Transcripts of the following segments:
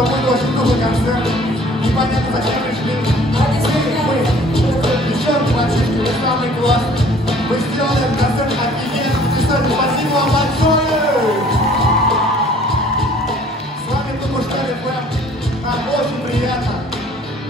что мы очень много концерт. Непонятно, зачем пришли. Мы, мы, девчонки, мальчишки, вы самый класс. Мы сделали концерт офигенный. Спасибо вам большое! С вами Кукушкали Фэм. Нам очень приятно.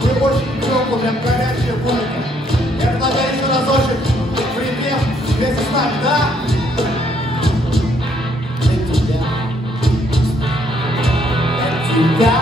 Мы очень громко, прям горячие были. тебя.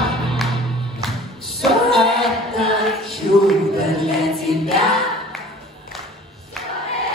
Все это чудо для тебя. Все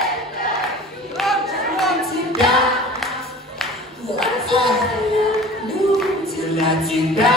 это чудо для тебя. Глаза для тебя.